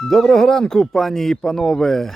Доброго ранку, пані і панове.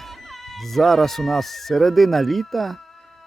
Зараз у нас середина літа,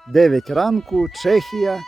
9 ранку, Чехія.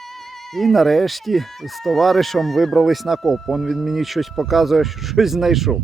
І нарешті з товаришем вибрались на коп. Он він мені щось показує, що щось знайшов.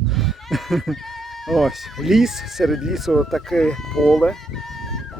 Ось, ліс, серед лісу таке поле.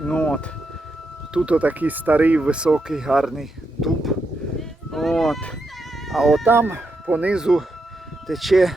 Ну, от. Тут отакий старий, високий, гарний дуб. От. А отам понизу тече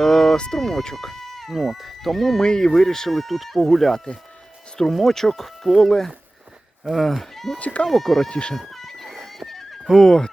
е, струмочок. От. Тому ми і вирішили тут погуляти. Струмочок, поле. Е, ну, цікаво коротіше. От.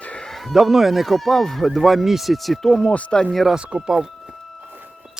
Давно я не копав, два місяці тому останній раз копав.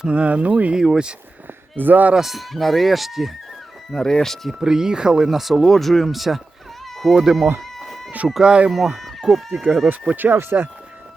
Е, ну і ось зараз нарешті, нарешті приїхали, насолоджуємося, ходимо, шукаємо. Коп розпочався.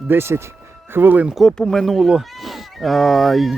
10 хвилин копу минуло.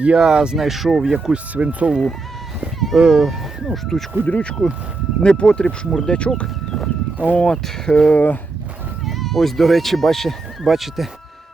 Я знайшов якусь свинцову е, ну, штучку-дрючку, непотріб шмурдячок. От, е, ось, до речі, бачите,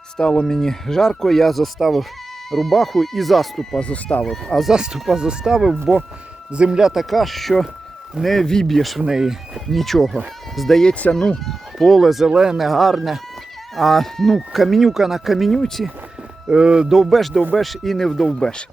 стало мені жарко, я заставив рубаху і заступа заставив. А заступа заставив, бо земля така, що не віб'єш в неї нічого. Здається, ну, поле зелене, гарне, а ну, камінюка на камінюці. Е, довбеш, довбеш і не вдовбеш.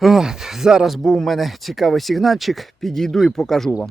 От, зараз був у мене цікавий сигнальчик, підійду і покажу вам.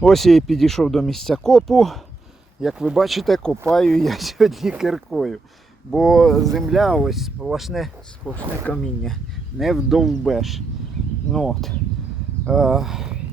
Ось я і підійшов до місця копу. Як ви бачите, копаю я сьогодні киркою. Бо земля ось сплошне, сплошне каміння. Не вдовбеш. Ну, от. А,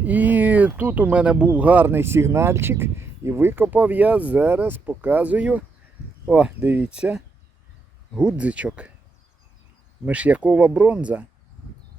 і тут у мене був гарний сигнальчик. І викопав я зараз показую. О, дивіться. Гудзичок. Миш'якова бронза.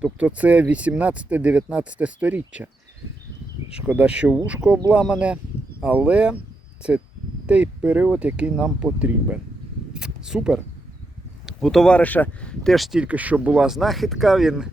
Тобто це 18-19 сторіччя. Шкода, що вушко обламане, але це той період, який нам потрібен. Супер. У товариша теж тільки що була знахідка. Він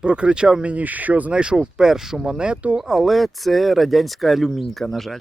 прокричав мені, що знайшов першу монету, але це радянська алюмінька, на жаль.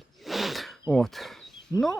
От. Ну,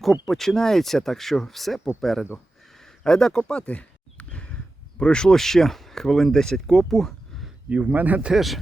коп починається, так що все попереду. Айда копати. Пройшло ще хвилин 10 копу, і в мене теж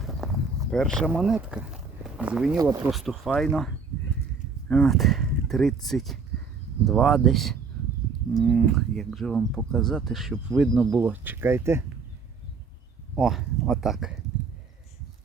перша монетка. Звеніла просто файно. От, 32 десь. Як же вам показати, щоб видно було. Чекайте. О, отак.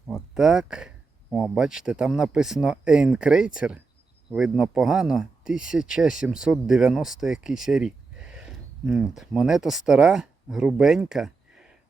Отак. О, бачите, там написано Ейнкрейцер. Видно погано. 1790 якийсь рік. Монета стара, грубенька,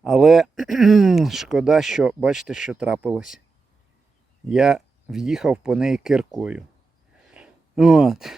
але шкода, що бачите, що трапилось. Я в'їхав по неї киркою. От.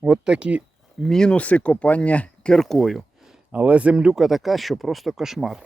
От такі мінуси копання киркою. Але землюка така, що просто кошмар.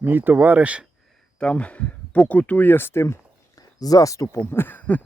Мій товариш там покутує з тим заступом.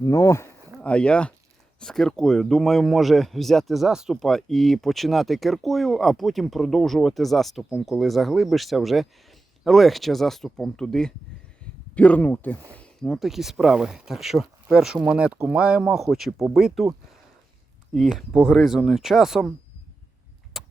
Ну, а я з киркою. Думаю, може взяти заступа і починати киркою, а потім продовжувати заступом. Коли заглибишся, вже легше заступом туди пірнути. Ось такі справи. Так що першу монетку маємо, хоч і побиту, і погризану часом.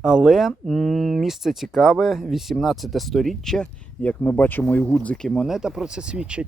Але місце цікаве, 18 сторіччя. Як ми бачимо, і гудзики монета про це свідчать.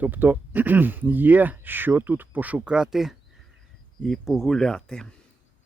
Тобто є що тут пошукати і погуляти.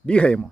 Бігаємо.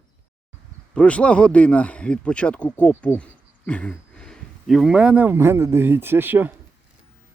Пройшла година від початку копу. І в мене, в мене, дивіться, що.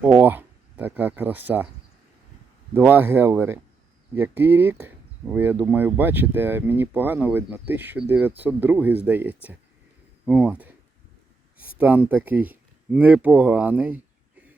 О, така краса. Два гелери. Який рік? Ви, я думаю, бачите, мені погано видно. 1902 здається. От. Стан такий непоганий.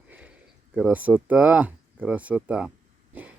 Красота, красота.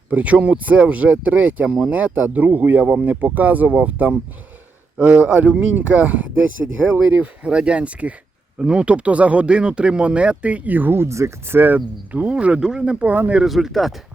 Причому це вже третя монета, другу я вам не показував. Там е, алюмінька 10 гелерів радянських. Ну, тобто за годину три монети і гудзик. Це дуже-дуже непоганий результат.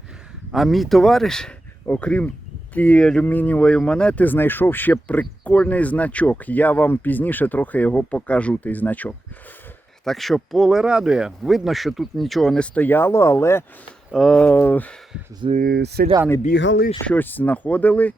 А мій товариш, окрім тієї алюмінієвої монети, знайшов ще прикольний значок. Я вам пізніше трохи його покажу, той значок. Так що поле радує. Видно, що тут нічого не стояло, але селяни бігали, щось знаходили.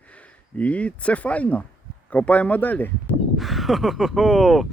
І це файно. Копаємо далі. Хо-хо-хо!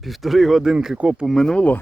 Півтори годинки копу минуло.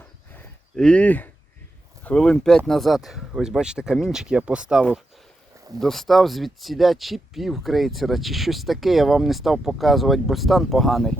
І хвилин п'ять назад, ось бачите, камінчик я поставив. Достав звідсіля чи пів крейцера, чи щось таке, я вам не став показувати, бо стан поганий.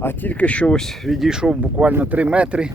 А тільки що ось відійшов буквально 3 метри.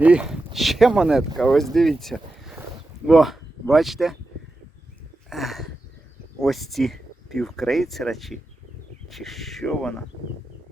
І ще монетка, ось дивіться. О, бачите? Ось ці півкрейцера чи, чи що вона?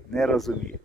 Не розумію.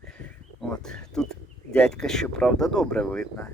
От, тут дядька, щоправда, добре видно.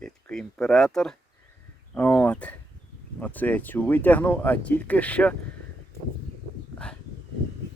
Дядько імператор. От. Оце я цю витягнув, а тільки що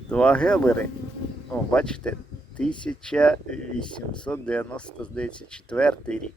два гелери. О, бачите, 1894 рік.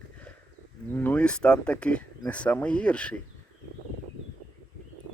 Ну і стан таки не найгірший.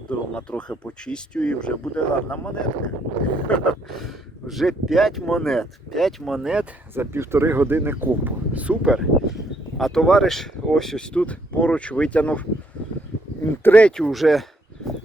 Дома трохи почистю і вже буде гарна монетка. Вже 5 монет. 5 монет за півтори години копу. Супер. А товариш ось ось тут поруч витягнув третю вже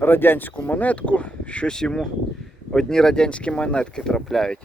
радянську монетку. Щось йому одні радянські монетки трапляють.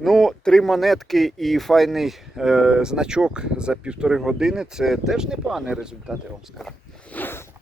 Ну, три монетки і файний е, значок за півтори години це теж непоганий результат, я вам скажу.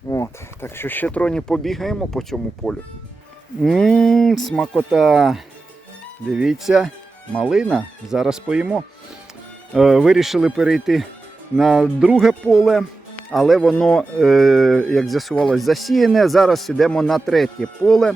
От, так що ще троні побігаємо по цьому полю. Ммм, смакота. Дивіться, малина. Зараз поїмо. Е, вирішили перейти на друге поле, але воно, е, як з'ясувалось, засіяне. Зараз йдемо на третє поле.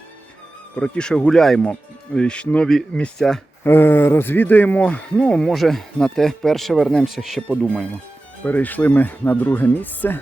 Кротіше гуляємо. Е, Нові місця е, розвідаємо. Ну, може, на те перше вернемося, ще подумаємо. Перейшли ми на друге місце.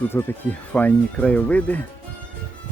Тут отакі файні краєвиди.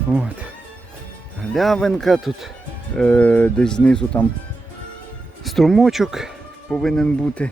От. Галявинка, тут е, десь знизу там струмочок повинен бути.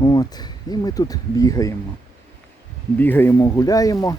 От. І ми тут бігаємо. Бігаємо, гуляємо.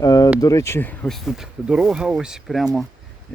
Е, до речі, ось тут дорога ось прямо.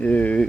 Е,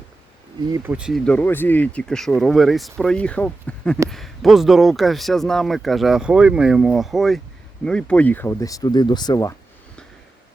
і по цій дорозі тільки що роверист проїхав. Поздоровкався з нами, каже ахой, ми йому ахой. Ну і поїхав десь туди до села.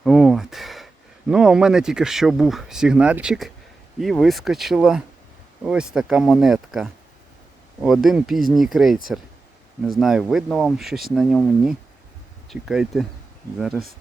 От. Ну, а у мене тільки що був сигнальчик і вискочила ось така монетка. Один пізній крейцер. Не знаю, видно вам щось на ньому, ні. Чекайте, зараз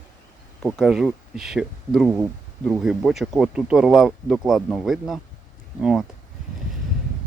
покажу ще другу, другий бочок. От тут орла докладно видно. От.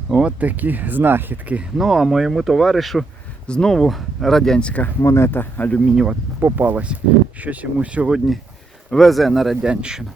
От такі знахідки. Ну а моєму товаришу знову радянська монета алюмінієва попалась. Щось йому сьогодні везе на радянщину.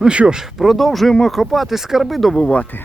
Ну що ж, продовжуємо копати, скарби добувати.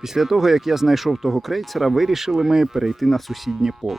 Після того, як я знайшов того крейцера, вирішили ми перейти на сусіднє поле.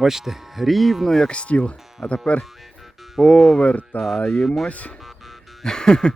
Бачите, рівно як стіл. А тепер повертаємось.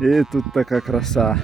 І тут така краса.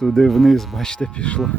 Туди вниз, бачите, пішло.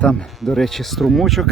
Там, до речі, струмочок.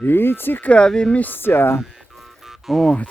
І цікаві місця. От.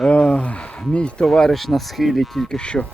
Е, мій товариш на схилі тільки що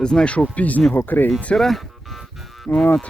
знайшов пізнього крейцера. От.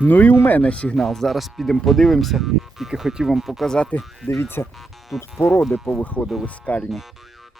Ну і у мене сигнал. Зараз підемо подивимося. Тільки хотів вам показати. Дивіться, тут породи повиходили скальні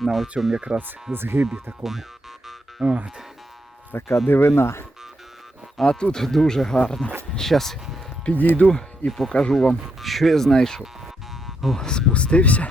на оцьому якраз згибі такому. От. Така дивина. А тут дуже гарно. Зараз підійду і покажу вам, що я знайшов. О, спустився.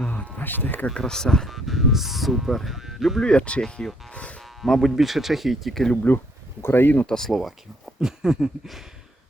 От, бачите, яка краса. Супер. Люблю я Чехію. Мабуть, більше Чехії тільки люблю Україну та Словакію.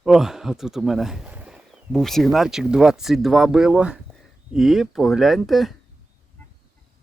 О, а тут у мене був сигнальчик 22 било. І погляньте.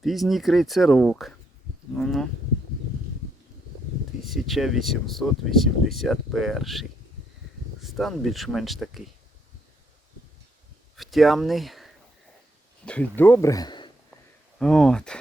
Пізній крейцерок. Ну-ну. 1881. Стан більш-менш такий. Втямний. То й добре. От.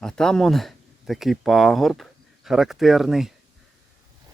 А там он такий пагорб характерний.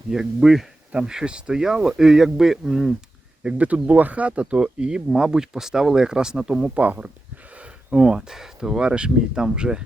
Якби там щось стояло, е, якби, якби тут була хата, то її б, мабуть, поставили якраз на тому пагорбі. От, товариш мій там вже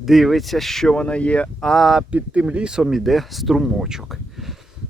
дивиться, що воно є, а під тим лісом іде струмочок.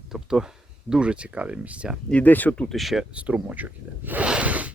Тобто дуже цікаві місця. І десь отут ще струмочок іде.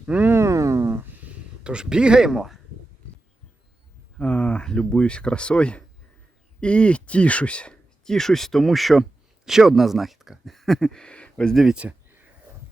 м Тож бігаємо. А, любуюсь красою. І тішусь. Тішусь, тому що ще одна знахідка. Ось дивіться.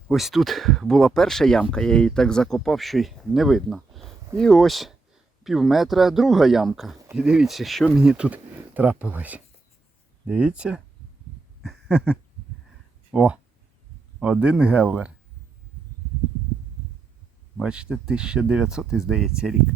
Ось тут була перша ямка, я її так закопав, що й не видно. І ось пів метра друга ямка. І дивіться, що мені тут трапилось. Дивіться. О! Один геллер. Бачите, 1900 здається рік.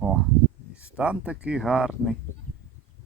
О, і стан такий гарний.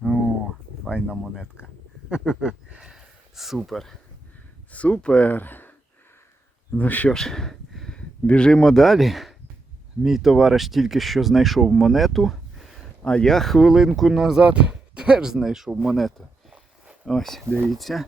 О, файна монетка. Супер. Супер. Ну що ж, біжимо далі. Мій товариш тільки що знайшов монету, а я хвилинку назад теж знайшов монету. Ось, дивіться.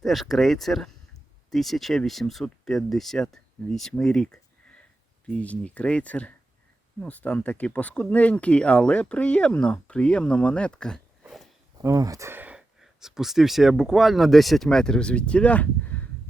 Теж крейцер 1858 рік. Пізній крейцер. Ну, стан такий паскудненький, але приємно. Приємна монетка. От. Спустився я буквально 10 метрів звідтіля.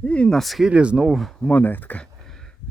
І на схилі знову монетка.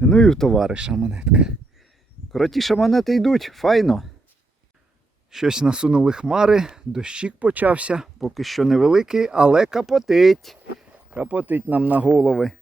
Ну і у товариша монетка. Коротіше монети йдуть, файно. Щось насунули хмари, дощик почався, поки що невеликий, але капотить. Капотить нам на голови.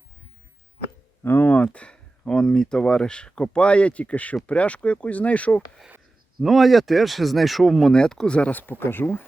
От. Он мій товариш копає, тільки що пряжку якусь знайшов. Ну, а я теж знайшов монетку, зараз покажу.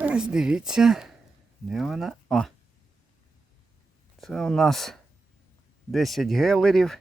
Ось дивіться. Де вона? О! Це у нас 10 гелерів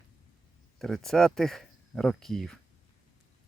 30-х років.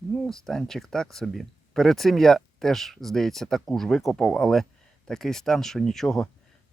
Ну, станчик так собі. Перед цим я теж, здається, таку ж викопав, але такий стан, що нічого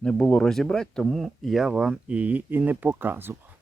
не було розібрати, тому я вам її і не показував.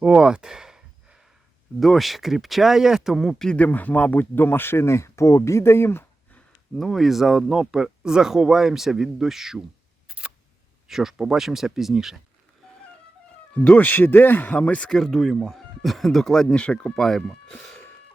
От. Дощ кріпчає, тому підемо, мабуть, до машини пообідаємо. Ну і заодно заховаємося від дощу. Що ж, побачимося пізніше. Дощ іде, а ми скердуємо. Докладніше копаємо.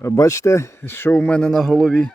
Бачите, що у мене на голові?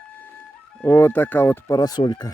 Отака от парасолька.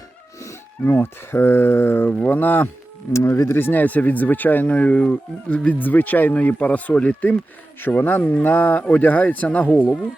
От, е, вона відрізняється від звичайної, від звичайної парасолі тим, що вона на, одягається на голову.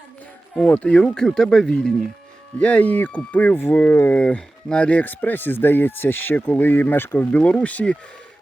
От, і руки у тебе вільні. Я її купив е, на Аліекспресі, здається, ще коли мешкав в Білорусі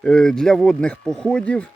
е, для водних походів.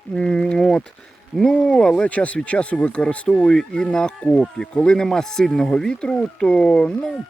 От. Ну, але час від часу використовую і на копі. Коли нема сильного вітру, то ну,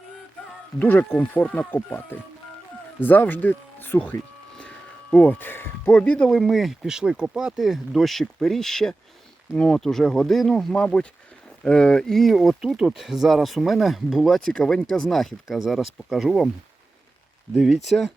дуже комфортно копати. Завжди сухий. От. Пообідали ми, пішли копати, дощик періще. От, уже годину, мабуть. Е, і отут от зараз у мене була цікавенька знахідка. Зараз покажу вам. Дивіться.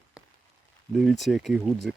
Дивіться, який гудзик.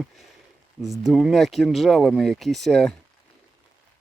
З двома кінжалами. Якийсь е,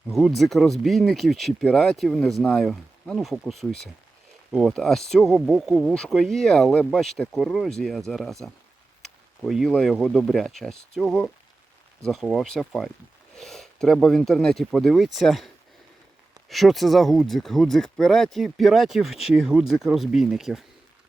гудзик розбійників чи піратів, не знаю. А ну фокусуйся. От. А з цього боку вушко є, але бачите, корозія зараза. Поїла його добряче. А з цього заховався файно. Треба в інтернеті подивитися. Що це за гудзик? Гудзик піратів, піратів чи гудзик розбійників?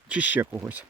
Чи ще когось.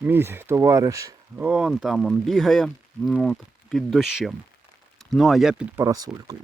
Мій товариш, он там он бігає ну, от, під дощем. Ну а я під парасолькою.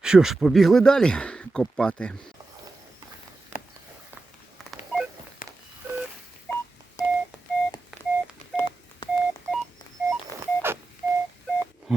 Що ж, побігли далі копати.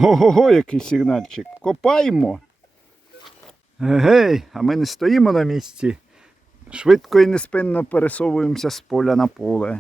Ого-го, який сигнальчик. Копаємо. Гей, а ми не стоїмо на місці. Швидко і неспинно пересовуємося з поля на поле.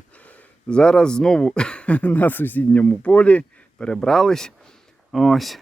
Зараз знову на сусідньому полі перебрались. Ось.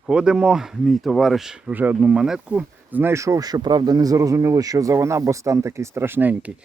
Ходимо. Мій товариш вже одну монетку знайшов, що правда не зрозуміло, що за вона, бо стан такий страшненький.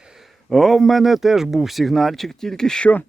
А в мене теж був сигнальчик тільки що.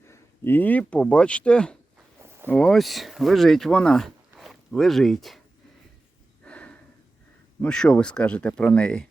І побачите, ось лежить вона. Лежить. Ну, що ви скажете про неї?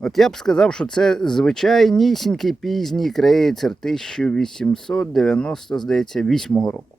От я б сказав, що це звичайнісінький пізній крейцер 1890, здається, 8 року.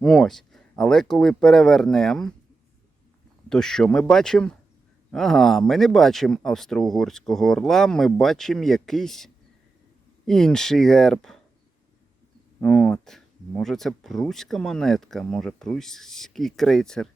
Ось. Але коли перевернемо, то що ми бачимо? Ага, ми не бачимо австро-угорського орла, ми бачимо якийсь інший герб. От. Може це пруська монетка, може пруський крейцер.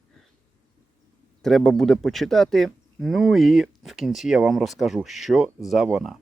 Треба буде почитати. Ну і в кінці я вам розкажу, що за вона.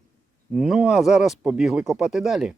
Ну, а зараз побігли копати далі.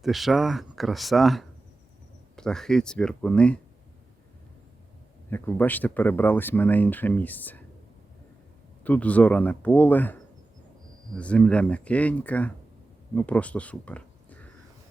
Тиша, краса. птахи, цвіркуни. Як ви бачите, перебрались ми на інше місце. Тут зоране поле, земля м'якенька, ну просто супер.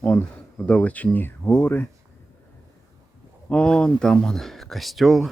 Он вдалечині гори. Он там он костьол.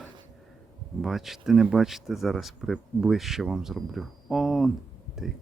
Бачите, не бачите, зараз ближче вам зроблю. Он той,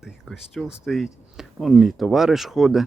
той костьол стоїть. Он мій товариш ходить.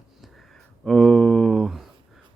О,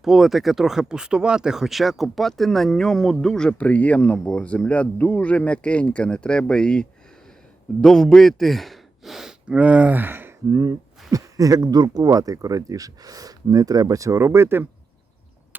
поле таке трохи пустувате, хоча копати на ньому дуже приємно, бо земля дуже м'якенька, не треба її довбити. Як дуркувати, коротіше. Не треба цього робити.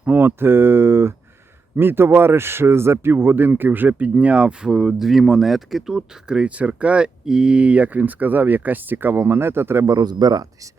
От, е, мій товариш за півгодинки вже підняв е, дві монетки тут, крейцерка, і, як він сказав, якась цікава монета, треба розбиратись.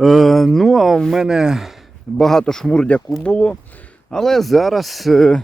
Е, ну, а в мене багато шмурдяку було, але зараз е,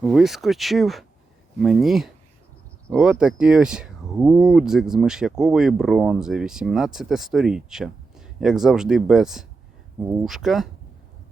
вискочив мені отакий ось гудзик з миш'якової бронзи, 18 сторіччя. Як завжди, без вушка.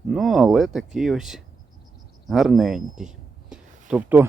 Ну, але такий ось гарненький. Тобто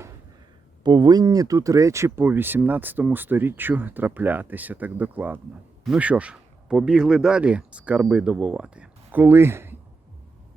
повинні тут речі по 18 сторіччю траплятися так докладно. Ну що ж, побігли далі скарби добувати. Коли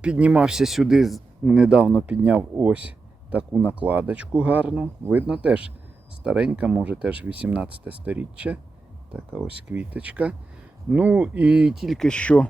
піднімався сюди, недавно підняв ось таку накладочку гарну. Видно теж старенька, може теж 18 сторіччя. Така ось квіточка. Ну і тільки що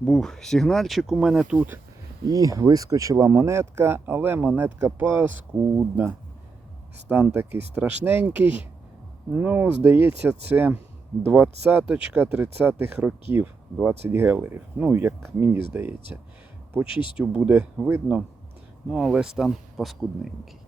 був сигнальчик у мене тут. І вискочила монетка, але монетка паскудна. Стан такий страшненький. Ну, здається, це 20-ка 30-х років, 20 гелерів. Ну, як мені здається. По чистю буде видно, ну, але стан паскудненький.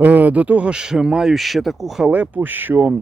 Е, До того ж, маю ще таку халепу, що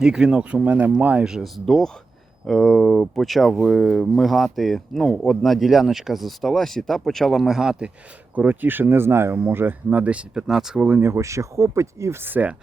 іквінокс у мене майже здох. Е, Почав е, мигати. Ну, одна діляночка зосталась, і та почала мигати. Коротіше, не знаю, може на 10-15 хвилин його ще хопить і все.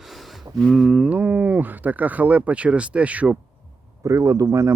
Ну, така халепа через те, що прилад у мене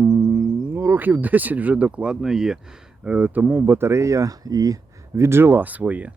ну, років 10 вже докладно є. Е, Тому батарея і віджила своє.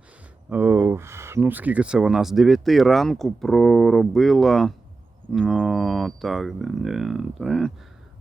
Ну, скільки це вона? З 9 ранку проробила. О, так,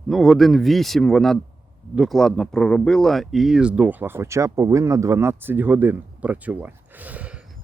ну, годин 8 вона докладно проробила і здохла, хоча повинна 12 годин працювати.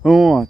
От,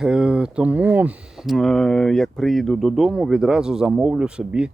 е, тому, е, як приїду додому, відразу замовлю собі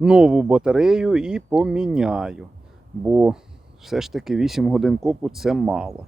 нову батарею і поміняю. Бо все ж таки 8 годин копу це мало.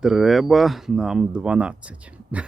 Треба нам 12.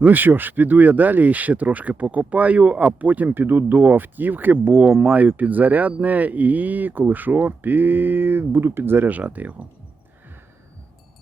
Ну що ж, піду я далі і ще трошки покопаю, а потім піду до автівки, бо маю підзарядне і коли що, під... буду підзаряджати його.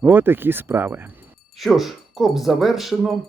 Отакі справи. Що ж, коп завершено.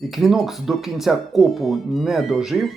І квінокс до кінця копу не дожив.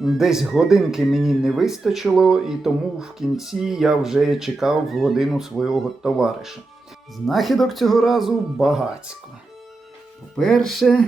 Десь годинки мені не вистачило, і тому в кінці я вже чекав годину свого товариша. Знахідок цього разу багацько. По-перше,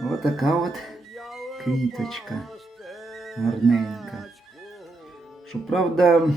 отака от квіточка гарненька. Щоправда,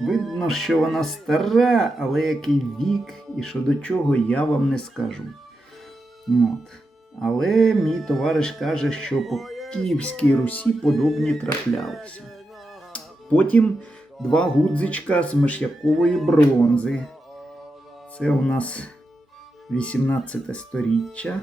видно, що вона стара, але який вік і що до чого я вам не скажу. От. Але мій товариш каже, що по Київській Русі подобні траплялися. Потім два гудзичка з миш'якової бронзи. Це у нас 18 сторіччя.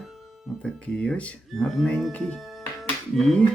Отакий ось гарненький. І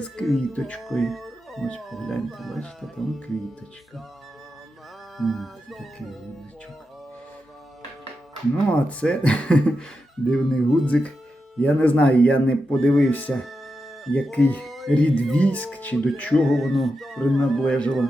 з квіточкою. Ось погляньте, бачите, там квіточка. От такий гудзичок. Ну, а це дивний гудзик. Я не знаю, я не подивився, який рід військ чи до чого воно принадлежало.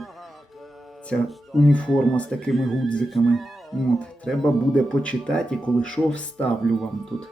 Ця уніформа з такими гудзиками. От, треба буде почитати, і коли що, вставлю вам тут.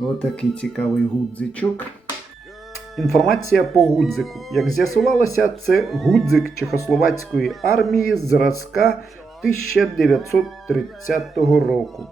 Отакий цікавий гудзичок. Інформація по гудзику. Як з'ясувалося, це гудзик Чехословацької армії зразка 1930 року.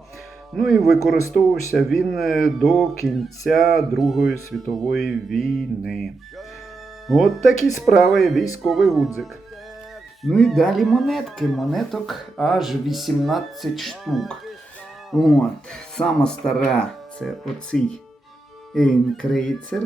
Ну і використовувався він е, до кінця Другої світової війни. От такі справи, військовий гудзик. Ну і далі монетки. Монеток аж 18 штук. От, сама стара це оцей Ейнкрейцер.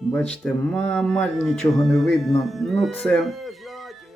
Бачите, мамаль нічого не видно. Ну, це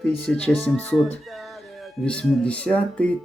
1780-90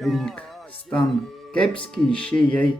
рік. Стан кепський, ще я й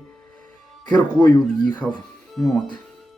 киркою в'їхав. От.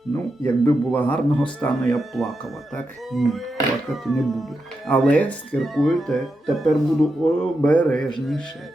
Ну, якби була гарного стану, я б плакала, так? Ні, плакати не буду. Але з киркою тепер буду обережніше.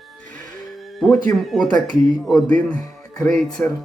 Потім отакий один крейцер.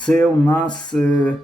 Це у нас е,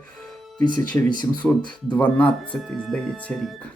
1812, здається, рік.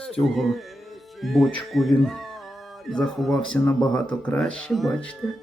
З цього бочку він заховався набагато краще, бачите?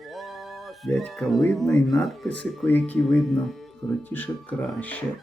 Дядька видно, і надписи які видно. Коротіше краще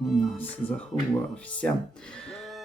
у нас заховався.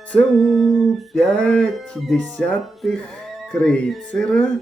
Це у 50-х крейцера,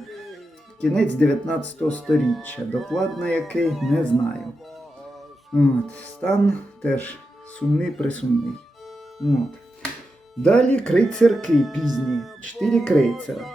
кінець 19 століття. Докладно який не знаю. От, стан теж сумний присумний. От. Далі крейцерки пізні, 4 крейцера.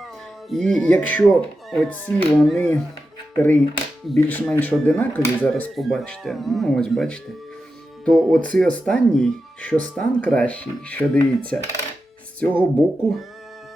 І якщо оці вони три більш-менш одинакові, зараз побачите, ну ось бачите, то оцей останній, що стан кращий, що дивіться, з цього боку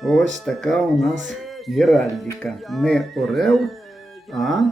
ось така у нас геральдіка. Не Орел, а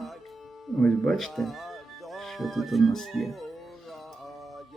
ось бачите, що тут у нас є.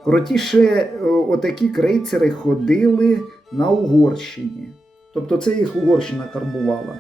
Коротіше, отакі крейцери ходили на Угорщині. Тобто це їх Угорщина карбувала.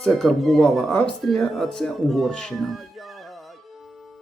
Це карбувала Австрія, а це Угорщина.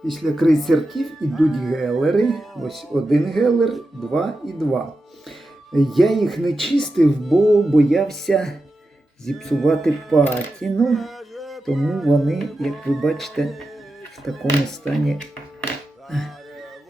Після крейсерків ідуть гелери. Ось один гелер, два і два. Я їх не чистив, бо боявся зіпсувати патіну, тому вони, як ви бачите, в такому стані,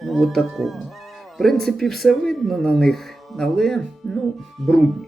ну, от такому. В принципі, все видно на них, але ну, брудні.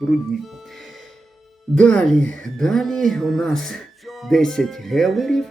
брудні. Далі, далі у нас 10 гелерів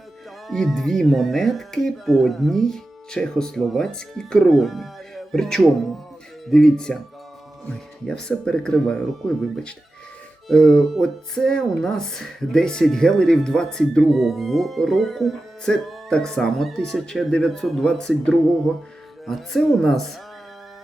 і дві монетки по одній чехословацькій кроні. Причому, дивіться, я все перекриваю рукою, вибачте. Е, Оце у нас 10 гелерів 22-го року. Це так само 1922-го. А це у нас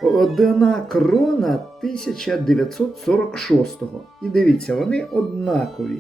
одна крона 1946-го. І дивіться, вони однакові.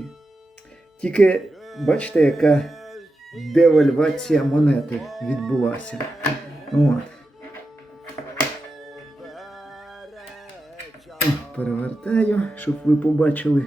Тільки бачите, яка девальвація монети відбулася. От. Перевертаю, щоб ви побачили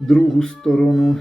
другу сторону.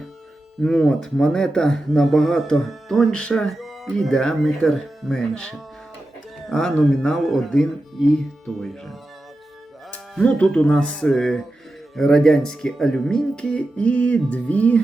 Ну От, монета набагато тоньша і діаметр менше. А номінал один і той же. Ну, тут у нас е, радянські алюміньки і дві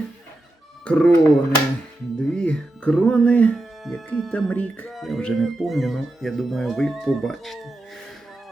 крони. Дві крони. Який там рік? Я вже не пам'ятаю, але я думаю, ви побачите.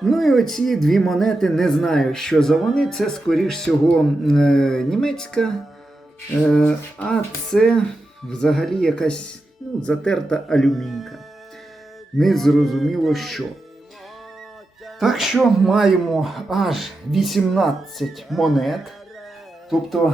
Ну і оці дві монети, не знаю, що за вони. Це, скоріш всього, е, німецька, е, а це взагалі якась ну, затерта алюмінька. Не зрозуміло що. Так що маємо аж 18 монет, тобто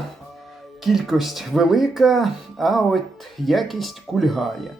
кількість велика, а от якість кульгає.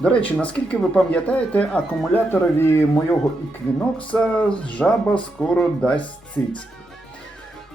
До речі, наскільки ви пам'ятаєте, акумуляторові моєго Equinox жаба скоро дасть цицьки.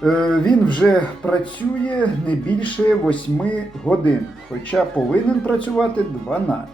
Е, Він вже працює не більше 8 годин, хоча повинен працювати 12.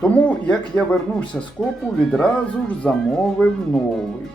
Тому, як я вернувся з копу, відразу ж замовив новий.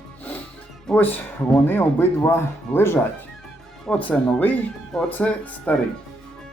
Ось вони обидва лежать. Оце новий, оце старий.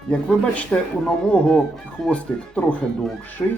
Як ви бачите, у нового хвостик трохи довший.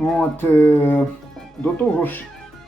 От, е, до того ж,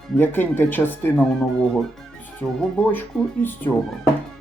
м'якенька частина у нового з цього бочку і з цього.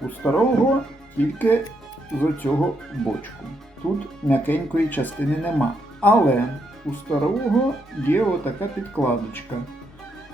У старого тільки з цього бочку. Тут м'якенької частини нема. Але у старого є отака підкладочка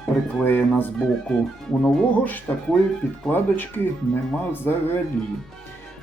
приклеєна з боку. У нового ж такої підкладочки нема взагалі.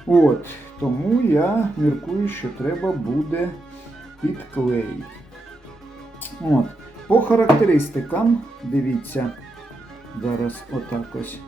От, тому я міркую, що треба буде підклеїти. От. По характеристикам, дивіться, зараз отак ось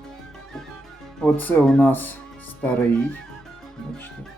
оце у нас старий. Бачите,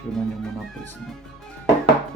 що на ньому написано.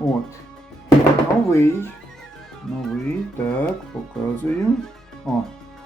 От. Новий. Новий. Так, показую. О,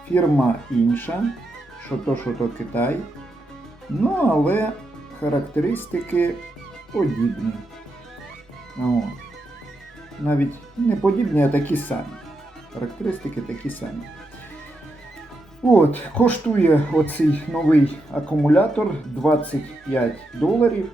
фірма інша. Що то, що то Китай. Ну, але характеристики подібні. О. Навіть не подібні, а такі самі. Характеристики такі самі. От, коштує оцей новий акумулятор 25 доларів.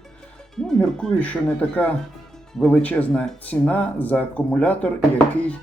Ну, міркую, що не така величезна ціна за акумулятор, який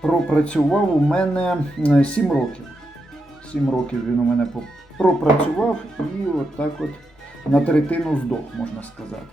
пропрацював у мене е, 7 років. 7 років він у мене пропрацював і отак от на третину здох, можна сказати.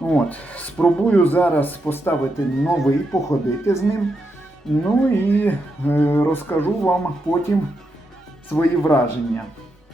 От, спробую зараз поставити новий, походити з ним. Ну і е, розкажу вам потім свої враження.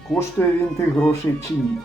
Коштує він тих грошей чи ні.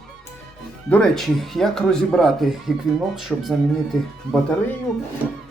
До речі, як розібрати Equinox, щоб замінити батарею?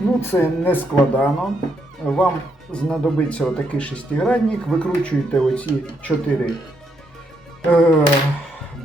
Ну, це не складано. Вам знадобиться отакий шестигранник, викручуєте оці чотири е,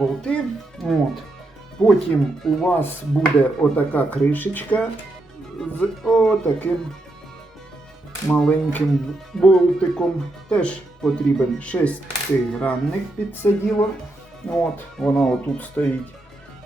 болти. От. Потім у вас буде отака кришечка з отаким маленьким болтиком. Теж потрібен шестигранник під це діло. От, воно отут стоїть.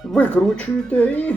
Викручуєте і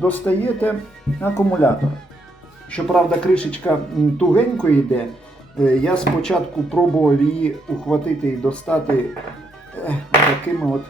достаєте акумулятор. Щоправда, кришечка тугенько йде. Е, Я спочатку пробував її ухватити і достати е, такими от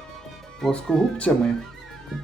плоскогубцями,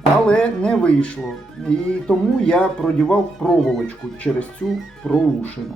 але не вийшло. І тому я продівав проволочку через цю проушину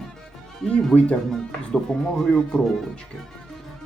і витягнув з допомогою проволочки.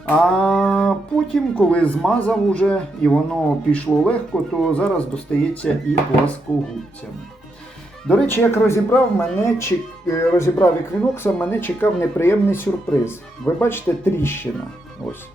А потім, коли змазав уже і воно пішло легко, то зараз достається і пласкогубцями. До речі, як розібрав мене е, розібрав Equinox, мене чекав неприємний сюрприз. Ви бачите тріщина. Ось.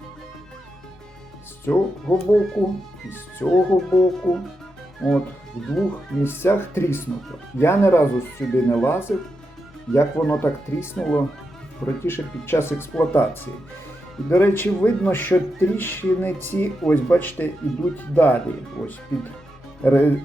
З цього боку і з цього боку. От, в двох місцях тріснуто. Я не разу сюди не лазив. Як воно так тріснуло, протіше під час експлуатації. І, до речі, видно, що тріщини ці, ось бачите, ідуть далі. Ось під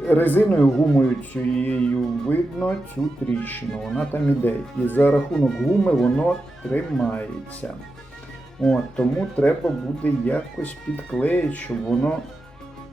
резиною гумою цією видно цю тріщину. Вона там іде. І за рахунок гуми воно тримається. От, тому треба буде якось підклеїти, щоб воно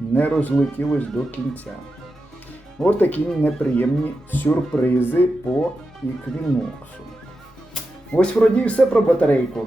не розлетілось до кінця. Ось такі неприємні сюрпризи по іквіноксу. Ось вроді і все про батарейку.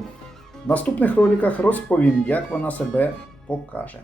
В наступних роликах розповім, як вона себе покаже.